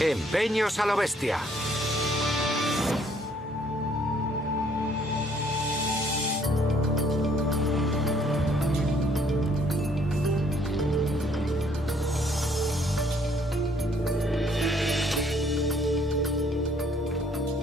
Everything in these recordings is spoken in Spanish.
Empeños a lo bestia.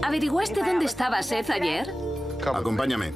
¿Averiguaste dónde estaba Seth ayer? Acompáñame.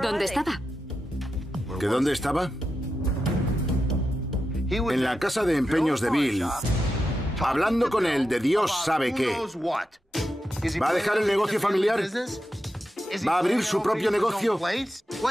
¿Dónde estaba? ¿Que dónde estaba? En la casa de empeños de Bill, hablando con él de Dios sabe qué. ¿Va a dejar el negocio familiar? ¿Va a abrir su propio negocio?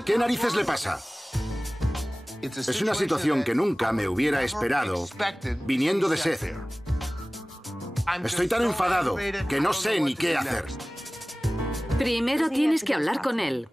¿Qué narices le pasa? Es una situación que nunca me hubiera esperado viniendo de Seth. Estoy tan enfadado que no sé ni qué hacer. Primero tienes que hablar con él.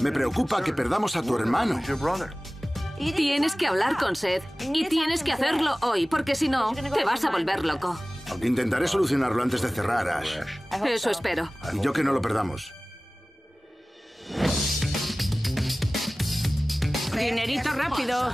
Me preocupa que perdamos a tu hermano. Tienes que hablar con Seth. Y tienes que hacerlo hoy, porque si no, te vas a volver loco. Intentaré solucionarlo antes de cerrar, Ash. Eso espero. Y yo que no lo perdamos. Dinerito rápido.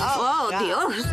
¡Oh, Dios!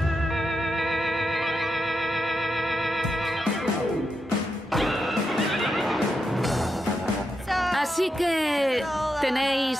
Así que tenéis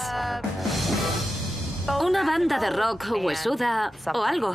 una banda de rock huesuda o algo.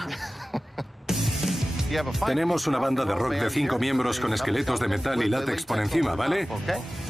Tenemos una banda de rock de cinco miembros con esqueletos de metal y látex por encima, ¿vale?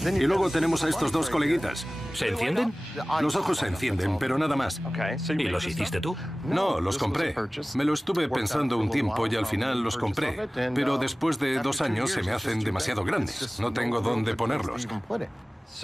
Y luego tenemos a estos dos coleguitas. ¿Se encienden? Los ojos se encienden, pero nada más. ¿Y los hiciste tú? No, los compré. Me lo estuve pensando un tiempo y al final los compré. Pero después de dos años se me hacen demasiado grandes. No tengo dónde ponerlos.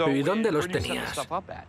¿Y dónde los tenías?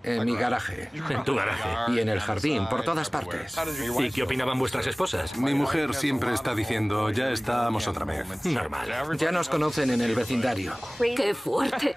En mi garaje. En tu garaje. Y en el jardín, por todas partes. ¿Y qué opinaban vuestras esposas? Mi mujer siempre está diciendo, ya estamos otra vez. Normal. Ya nos conocen en el vecindario. ¡Qué fuerte!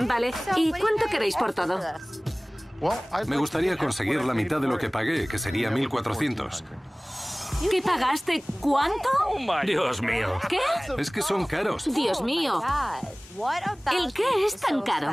Vale, ¿y cuánto queréis por todo? Me gustaría conseguir la mitad de lo que pagué, que sería 1.400. ¿Qué pagaste? ¿Cuánto? Dios mío. ¿Qué? Es que son caros. Dios mío. ¿El qué es tan caro?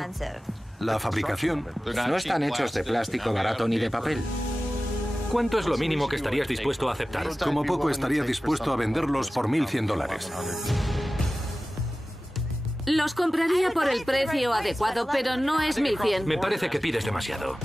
La fabricación. No están hechos de plástico barato ni de papel. ¿Cuánto es lo mínimo que estarías dispuesto a aceptar? Como poco estaría dispuesto a venderlos por 1.100 dólares. Los compraría por el precio adecuado, pero no es 1100. Me parece que pides demasiado.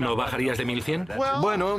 ¿No bajarías de 1100? Bueno,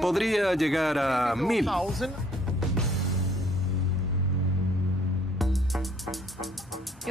podría llegar a 1.000.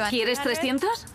¿Quieres 300?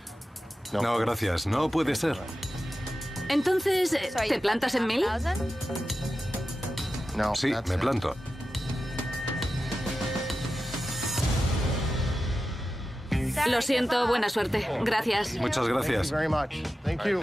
No, gracias. No puede ser. Entonces, ¿te plantas en 1000? Sí, me planto. Lo siento, buena suerte. Gracias. Muchas gracias.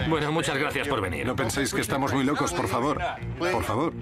Bueno, muchas gracias por venir. No penséis que estamos muy locos, por favor. Por favor.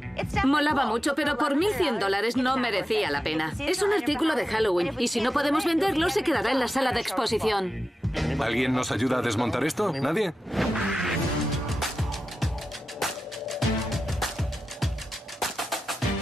Molaba mucho, pero por 1.100 dólares no merecía la pena. Es un artículo de Halloween y si no podemos venderlo, se quedará en la sala de exposición. ¿Alguien nos ayuda a desmontar esto? ¿Nadie?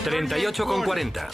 Treinta y ocho con cuarenta.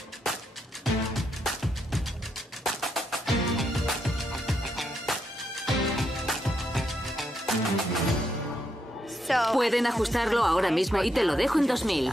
Pueden ajustarlo ahora mismo y te lo dejo en 2000.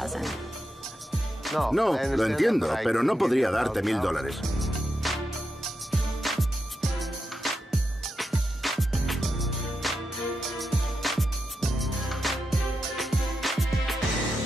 No, lo entiendo, pero no podría darte mil dólares.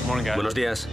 Buenos días.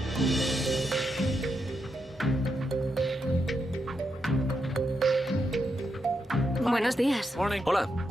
Buenos días. Hola.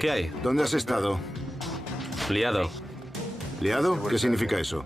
¿Qué hay? ¿Dónde has estado? Liado. ¿Liado? ¿Qué significa eso?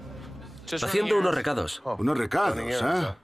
Haciendo unos recados. Unos recados, ¿ah?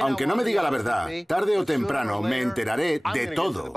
Aunque no me diga la verdad, tarde o temprano me enteraré de todo.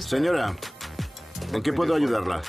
Señora, ¿en qué puedo ayudarla?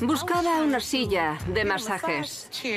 Buscaba una silla de masajes y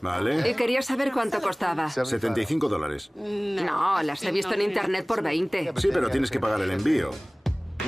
Vale. quería saber cuánto costaba. 75 dólares. No, las he visto en internet por 20. Sí, pero tienes que pagar el envío.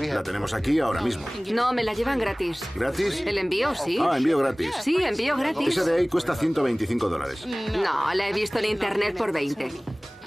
La tenemos aquí ahora mismo. No, me la llevan gratis. ¿Gratis? ¿El envío sí? Ah, envío gratis. Sí, envío gratis. Esa de ahí cuesta 125 dólares. No, la he visto en internet por 20.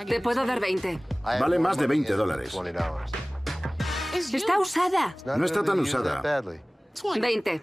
Te puedo dar 20. Vale más de 20 dólares. Está usada. No está tan usada. 20.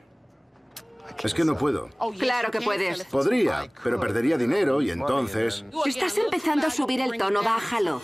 Es que no puedo. Claro que puedes. Podría, pero perdería dinero y entonces... Estás empezando a subir el tono, bájalo.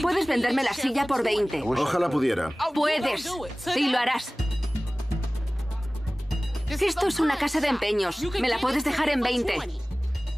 Puedes venderme la silla por 20. Ojalá pudiera. Puedes. Y lo harás. Esto es una casa de empeños. Me la puedes dejar en 20.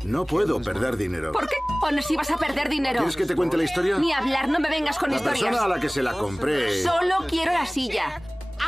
No puedo perder dinero. ¿Por qué pones si vas a perder dinero? ¿Quieres que te cuente la historia? Ni hablar, no me vengas con La historias. persona a la que se la compré... Solo quiero la silla.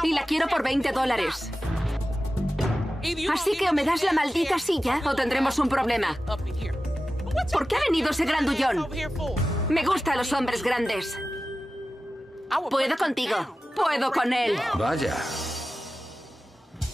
Y la quiero por 20 dólares. Así que o me das la maldita silla o tendremos un problema. ¿Por qué ha venido ese grandullón? Me gustan los hombres grandes. Puedo contigo. Puedo con él. Vaya.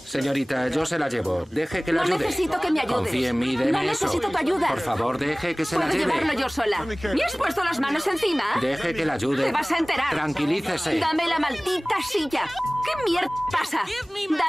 Señorita, yo se la llevo. Deje que la No ayude. necesito que me ayudes. Confíe en mí, No eso. necesito tu ayuda. Por favor, deje que se la Puedo lleve. llevarlo yo sola. ¿Me has puesto las manos encima? Deje que la ayude. Te vas a enterar. Tranquilícese. Dame la maldita silla. ¿Qué mierda pasa?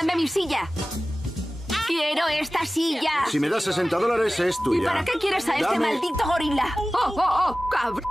Dame mi silla. Quiero esta silla. Si me das 60 dólares es ¿Y tuya. para qué quieres a este Dame- maldito gorila? ¡Oh, oh, oh! ¡Cabrón!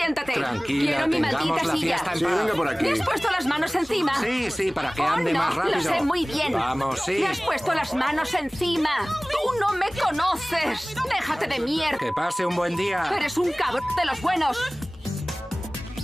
Siéntate. Tranquila, Quiero mi maldita la silla. en Sí, paz. venga por aquí. ¿Me has puesto las manos encima? Sí, sí, para que Oh, ande no, más rápido. Lo sé muy bien. Vamos, sí. Me has puesto las manos encima. Tú no me conoces. Déjate de mierda. Que pase un buen día. Eres un cabrón de los buenos.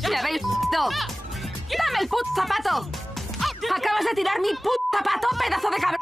¡Ya veis, puto! ¡Dame el puto zapato! ¡Acabas de tirar mi puto zapato, pedazo de cabrón!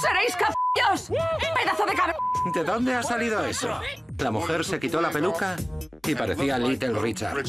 ¡Seréis caballos! ¡Pedazo de cabrón! ¿De dónde ha salido eso? La mujer se quitó la peluca y parecía Little Richard.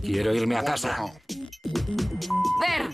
Quiero irme a casa. ¡Ver!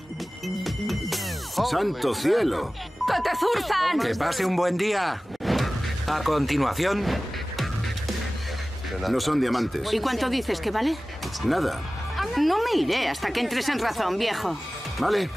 ¡Santo cielo! ¡Que te zurzan! Que pase un buen día. A continuación, No son diamantes. ¿Y cuánto dices que vale? Nada. No me iré hasta que entres en razón, viejo. Vale.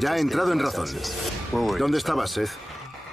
Ya he entrado en razón. ¿Dónde estabas, Seth?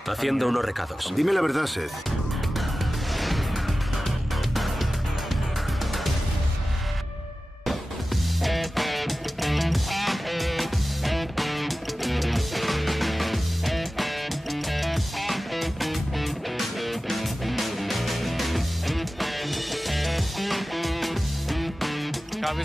Haciendo unos recados. Dime la verdad, Seth.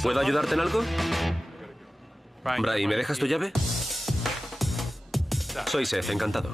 ¿Puedo ayudarte en algo? Bray, ¿me dejas tu llave? Soy Seth, encantado.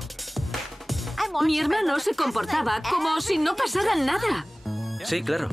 Mi hermano se comportaba como si no pasara nada. Sí, claro.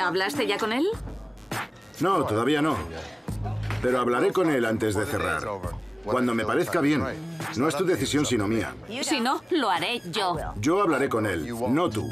¿Hablaste ya con él? No, todavía no. Pero hablaré con él antes de cerrar. Cuando me parezca bien. No es tu decisión, sino mía. Si no, lo haré yo. Yo hablaré con él, no tú.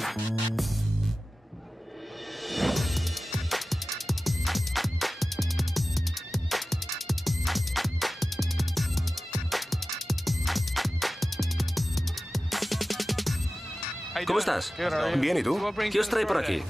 ¿Cómo estás? Bien, ¿y tú? ¿Qué os trae por aquí?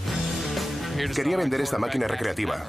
Quería vender esta máquina recreativa.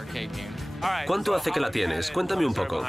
¿Cuánto hace que la tienes? Cuéntame un poco.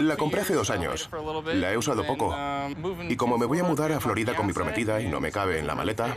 La compré hace dos años. La he usado poco. Y como me voy a mudar a Florida con mi prometida y no me cabe en la maleta,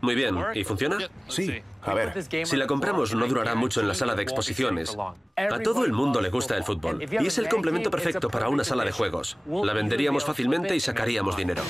Muy bien. ¿Y funciona? sí. A ver, Si la compramos no durará mucho en la sala de exposiciones. A todo el mundo le gusta el fútbol. Y es el complemento perfecto para una sala de juegos. La venderíamos fácilmente y sacaríamos dinero.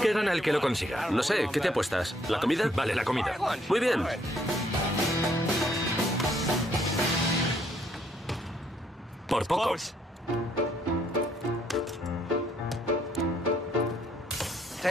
¿Qué gana el que lo consiga? No sé, ¿qué te apuestas? ¿La comida? Vale, la comida. Muy bien. Por poco.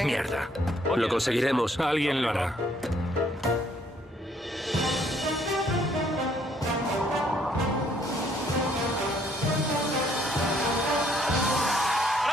Mierda. Lo conseguiremos. Alguien lo hará.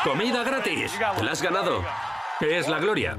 Comida gratis. Te la has ganado. Es la gloria.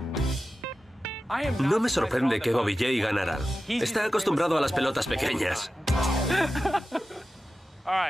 No me sorprende que Bobby Jay ganara. Está acostumbrado a las pelotas pequeñas.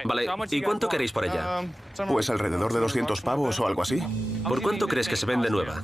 Vale, ¿y cuánto queréis por ella? pues alrededor de 200 pavos o algo así. ¿Por cuánto crees que se vende nueva?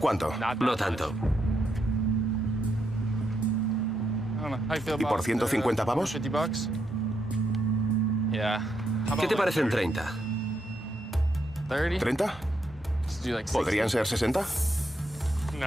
¿Cuánto? No tanto. ¿Y por 150 pavos? ¿Qué te parecen 30? ¿30? ¿Podrían ser 60?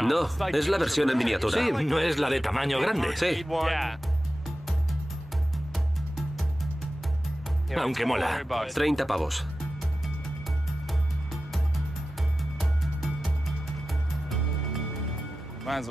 No, es la versión en miniatura. Sí, no es la de tamaño grande. Sí. Aunque mola. 30 pavos.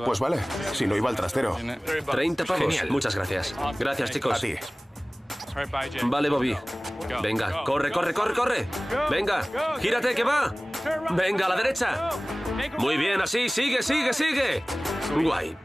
Pues vale, si no iba al trastero. 30 pavos. Genial. Muchas gracias. Gracias, chicos. A ti. Vale, Bobby. Venga, corre, corre, corre, corre. Venga, gírate, que va. Venga, a la derecha. Muy bien, así, sigue, sigue, sigue. Guay.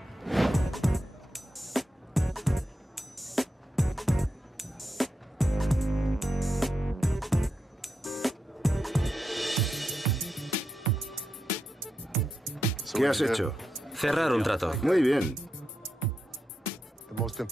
¿Qué has hecho? Cerrar un trato. Muy bien.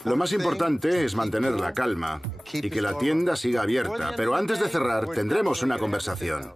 Lo más importante es mantener la calma y que la tienda siga abierta. Pero antes de cerrar, tendremos una conversación.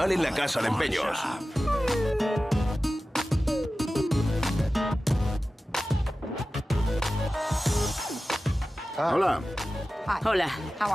Animal en la casa de empeños. Hola. Hola,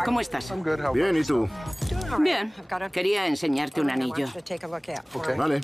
¿cómo estás? Bien, ¿y tú? Bien. Quería enseñarte un anillo. Vale.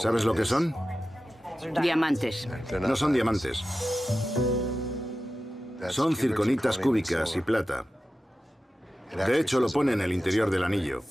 ¿Sabes lo que son? Diamantes. No son diamantes. Son circonitas cúbicas y plata. De hecho, lo pone en el interior del anillo.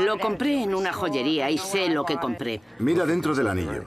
Lo compré en una joyería y sé lo que compré. Mira dentro del anillo.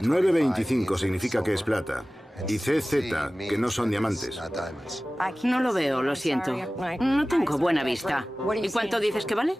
925 significa que es plata. Y CZ, que no son diamantes. No lo veo, lo siento. No tengo buena vista. ¿Y cuánto dices que vale?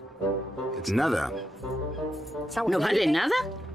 Nada. ¿No vale nada?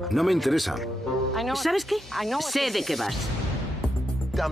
No me interesa. ¿Sabes qué? Sé de qué vas.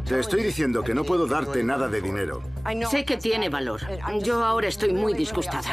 Te estoy diciendo que no puedo darte nada de dinero. Sé que tiene valor. Yo ahora estoy muy disgustada.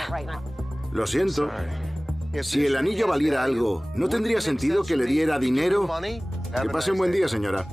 Lo siento. Si el anillo valiera algo, ¿no tendría sentido que le diera dinero? Que pase un buen día, señora.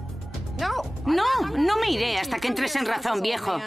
No, no me iré hasta que entres en razón, viejo.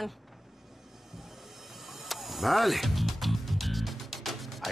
Vale.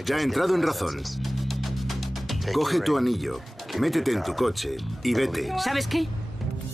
Ya he entrado en razón. Coge tu anillo, métete en tu coche y vete. ¿Sabes qué?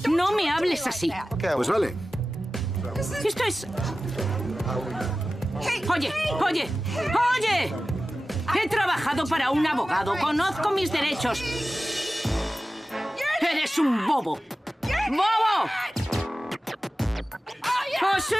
No me hables así. Pues vale. Esto es... Oye, oye, oye. He trabajado para un abogado. Conozco mis derechos. Eres un bobo. ¡Bobo! ¿Oh, sí?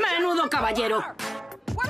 Menudo caballero.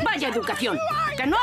Vaya educación. ¡Que no!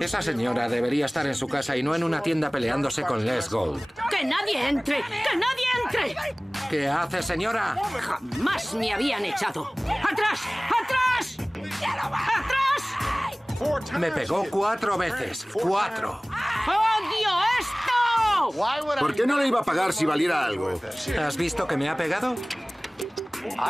Esa señora debería estar en su casa y no en una tienda peleándose con Les Gold. ¡Que nadie entre! ¡Que nadie entre! ¿Qué hace, señora? Jamás me habían echado. ¡Atrás! ¡Atrás! ¡Atrás! Me pegó cuatro veces. Cuatro. ¡Odio esto! ¿Por qué no le iba a pagar si valiera algo? ¿Has visto que me ha pegado?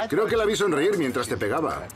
Creo que la vi sonreír mientras te pegaba.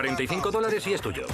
45 dólares y es tuyo.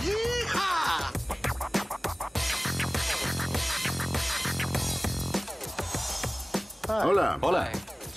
Hola. Hola.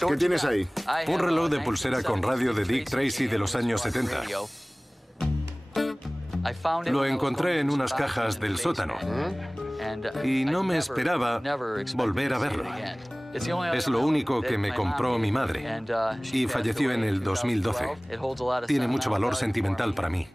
¿Qué tienes ahí? Un reloj de pulsera con radio de Dick Tracy de los años 70. Lo encontré en unas cajas del sótano y no me esperaba volver a verlo. Es lo único que me compró mi madre y falleció en el 2012. Tiene mucho valor sentimental para mí.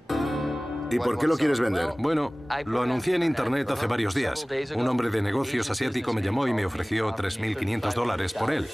¿Y por qué lo quieres vender? Bueno, lo anuncié en internet hace varios días. Un hombre de negocios asiático me llamó y me ofreció 3.500 dólares por él.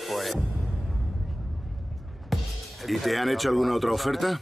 ¿Y te han hecho alguna otra oferta?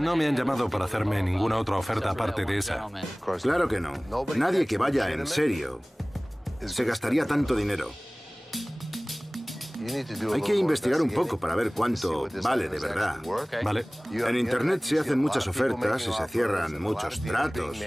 No me han llamado para hacerme ninguna otra oferta aparte de esa. Claro que no. Nadie que vaya en serio se gastaría tanto dinero. Hay que investigar un poco para ver cuánto vale de verdad. Vale. En Internet se hacen muchas ofertas y se cierran muchos tratos.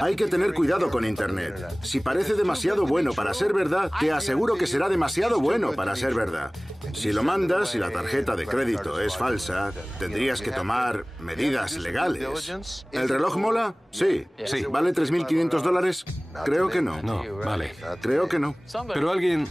Hay que tener cuidado con Internet. Si parece demasiado bueno para ser verdad, te aseguro que será demasiado bueno para ser verdad. Si lo mandas y la tarjeta de crédito es falsa, tendrías que tomar medidas legales. ¿El reloj mola? Sí. Sí. ¿Vale 3.500 dólares? Creo que no. No, vale. Creo que no. Pero alguien...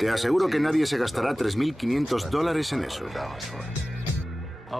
Te aseguro que nadie se gastará 3.500 dólares en eso.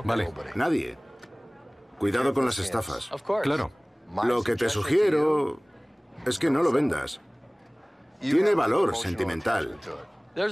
Vale, Nadie. Cuidado con las estafas. claro. Lo que te sugiero es que no lo vendas. Tiene valor sentimental.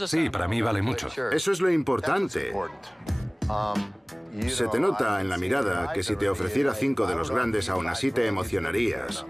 Sí, para mí vale mucho. Eso es lo importante. Se te nota en la mirada que si te ofreciera cinco de los grandes aún así te emocionarías.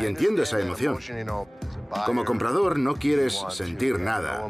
Y entiendo esa emoción. Como comprador no quieres sentir nada.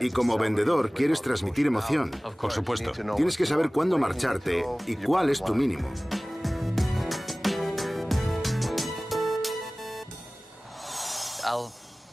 Y como vendedor quieres transmitir emoción. Por supuesto. Tienes que saber cuándo marcharte y cuál es tu mínimo.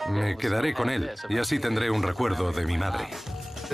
Me quedaré con él y así tendré un recuerdo de mi madre.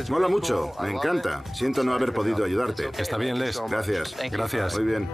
Mola mucho, me encanta. Siento no haber podido ayudarte. ¿Está bien, Les? Gracias. Gracias. Muy bien.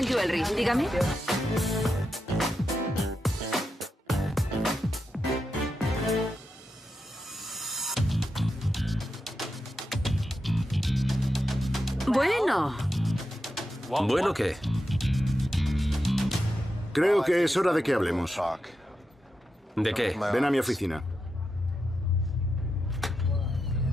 American Jewelry, dígame. Bueno, ¿Bueno qué? Creo que es hora de que hablemos. ¿De qué? Ven a mi oficina.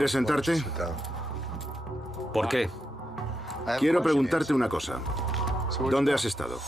¿Quieres sentarte? ¿Por qué? Quiero preguntarte una cosa. ¿Dónde has estado?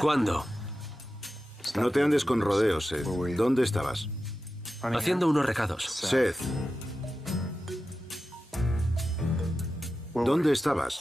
¿Cuándo? No te andes con rodeos, Seth. ¿Dónde estabas? Haciendo unos recados. Seth. ¿Dónde estabas?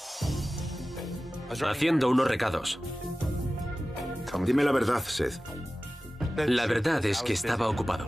Haciendo unos recados. Dime la verdad, Seth. La verdad es que estaba ocupado.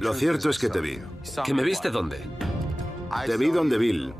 Lo cierto es que te vi. ¿Que me viste dónde? Te vi donde Bill.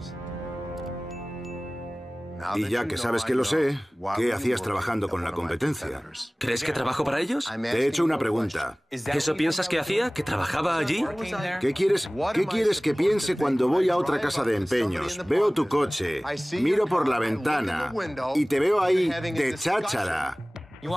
Y ya que sabes que lo sé, ¿qué hacías trabajando con la competencia? ¿Crees que trabajo para ellos? Te he hecho una pregunta. ¿Eso piensas que hacía? ¿Que trabajaba allí? ¿Qué quieres, ¿Qué quieres que piense cuando voy a otra casa de empeños? Veo tu coche, miro por la ventana y te veo ahí de cháchara.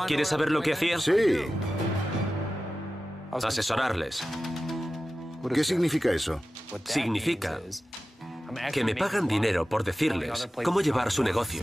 ¿Quieres saber lo que hacía? Sí. Asesorarles. ¿Qué significa eso? Significa que me pagan dinero por decirles cómo llevar su negocio.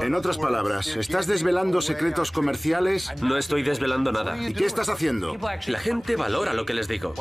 En otras palabras, ¿estás desvelando secretos comerciales? No estoy desvelando nada. ¿Y qué estás haciendo? La gente valora lo que les digo.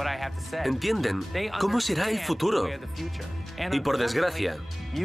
Entienden cómo será el futuro. Y por desgracia,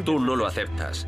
tú no lo aceptas.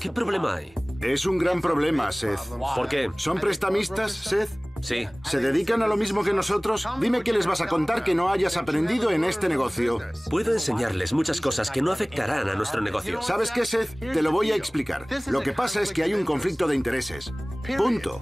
¿Qué problema hay? Es un gran problema, Seth. ¿Por qué? ¿Son prestamistas, Seth? Sí. ¿Se dedican a lo mismo que nosotros? Dime qué les vas a contar que no hayas aprendido en este negocio. Puedo enseñarles muchas cosas que no afectarán a nuestro negocio. ¿Sabes qué, Seth? Te lo voy a explicar. Lo que pasa es que hay un conflicto de intereses. Punto.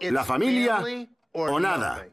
La familia o nada.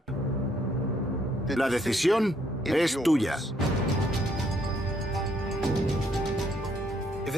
La decisión es tuya.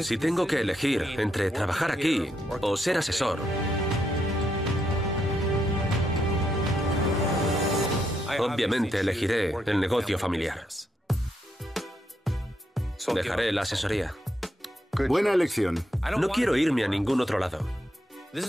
Si tengo que elegir entre trabajar aquí o ser asesor, obviamente elegiré el negocio familiar. Dejaré la asesoría. Buena elección. No quiero irme a ningún otro lado.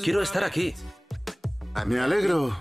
Quiero estar aquí. Me alegro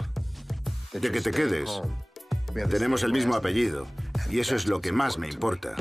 de que te quedes. Tenemos el mismo apellido y eso es lo que más me importa.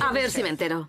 a ver si me entero.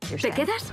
¿Te quedas?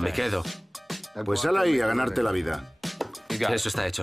Me quedo. Pues sal ahí a ganarte la vida. Eso está hecho.